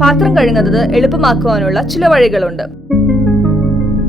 പാത്രം കഴുകുന്നത് എളുപ്പമാക്കുവാനുള്ള ചില വഴികളുണ്ട്.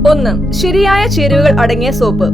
ഒന്ന് ശരിയായ ചേരുവകൾ അടങ്ങിയ സോപ്പ്.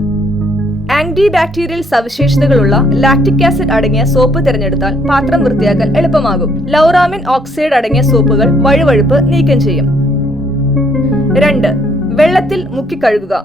ആന്റി ബാക്ടീരിയൽ സവിശേഷതകളുള്ള ലാക്ടിക് ആസിഡ് അടങ്ങിയ സോപ്പ് തിരഞ്ഞെടുത്താൽ പാത്രം വൃത്തിയാക്കാൻ എളുപ്പമാകും. ലൗറാമിൻ ഓക്സൈഡ് അടങ്ങിയ സോപ്പുകൾ വഴുവഴുപ്പ് നീക്കം ചെയ്യും. രണ്ട് വെള്ളത്തിൽ മുക്കി കഴുകുക.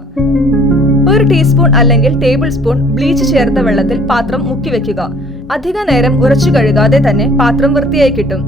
ഒരു ടീസ്പൂൺ അല്ലെങ്കിൽ ടേബിൾ സ്പൂൺ ബ്ലീച്ച് ചേർത്ത വെള്ളത്തിൽ പാത്രം മുക്കി വെക്കുക. അധിക നേരം ഉറച്ചു കഴുകാതെ തന്നെ പാത്രം വൃത്തിയായി കിട്ടും.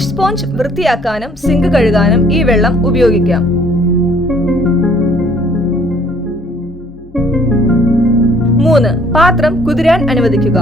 ഡിഷ് സ്പോഞ്ച് വൃത്തിയാക്കാനും സിങ്ക് കഴുകാനും ഈ വെള്ളം ഉപയോഗിക്കാം. മൂന്ന് പാത്രം കുതിരാൻ അനുവദിക്കുക.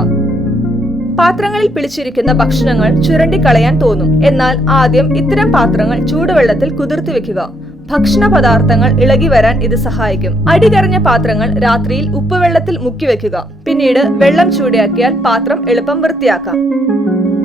പാത്രങ്ങളിൽ പിടിച്ചിരിക്കുന്ന ഭക്ഷണങ്ങൾ ചുരണ്ടിക്കളയാൻ തോന്നും. എന്നാൽ ആദ്യം ഇത്തരം പാത്രങ്ങൾ ചൂടുവെള്ളത്തിൽ കുതിർത്തി വെക്കുക. ഭക്ഷണ പദാർത്ഥങ്ങൾ ഇളകി വരാൻ ഇത് സഹായിക്കും. അടികറഞ്ഞ പാത്രങ്ങൾ രാത്രിയിൽ ഉപ്പുവെള്ളത്തിൽ മുക്കി വെക്കുക. പിന്നീട് വെള്ളം ചൂടാക്കിയാൽ പാത്രം എളുപ്പം വൃത്തിയാക്കാം.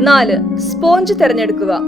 നാല് സ്പോഞ്ച് തിരഞ്ഞെടുക്കുക.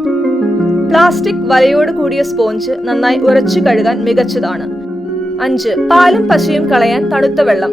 പ്ലാസ്റ്റിക് വലയോട് കൂടിയ സ്പോഞ്ച് നന്നായി ഉറച്ചു കഴുകാൻ മികച്ചതാണ്. അഞ്ച് പാലും പശയും കളയാൻ തണുത്ത വെള്ളം.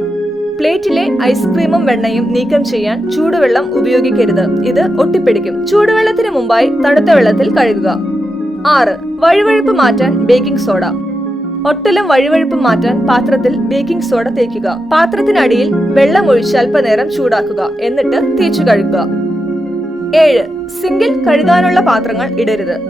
പ്ലേറ്റിലെ ഐസ്ക്രീമും വെണ്ണയും നീക്കം ചെയ്യാൻ ചൂടുവെള്ളം ഉപയോഗിക്കരുത്. ഇത് ഒട്ടിപ്പിടിക്കും. ചൂടുവെള്ളത്തിന് മുമ്പായി തണുത്ത വെള്ളത്തിൽ കഴുകുക. ആറ് വഴുവഴുപ്പ് മാറ്റാൻ ബേക്കിംഗ് സോഡ. ഒട്ടലും വഴുവഴുപ്പ് മാറ്റാൻ പാത്രത്തിൽ ബേക്കിംഗ് സോഡ തേക്കുക. പാത്രത്തിനടിയിൽ വെള്ളം ഒഴിച്ച് അല്പനേരം ചൂടാക്കുക. എന്നിട്ട് തേച്ചു കഴുകുക. ഏഴ് സിങ്കിൽ കഴുകാനുള്ള പാത്രങ്ങൾ ഇടരുത്.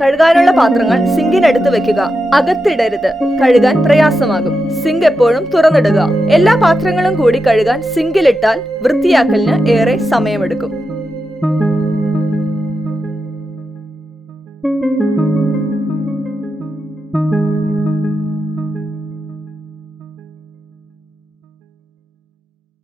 കഴുകാനുള്ള പാത്രങ്ങൾ സിങ്കിനടുത്ത് വെക്കുക. അകത്തിടരുത്. കഴുകാൻ പ്രയാസമാകും. സിങ്ക് എപ്പോഴും തുറന്നിടുക. എല്ലാ പാത്രങ്ങളും കൂടി കഴുകാൻ സിങ്കിലിട്ടാൽ വൃത്തിയാക്കലിന് ഏറെ സമയമെടുക്കും.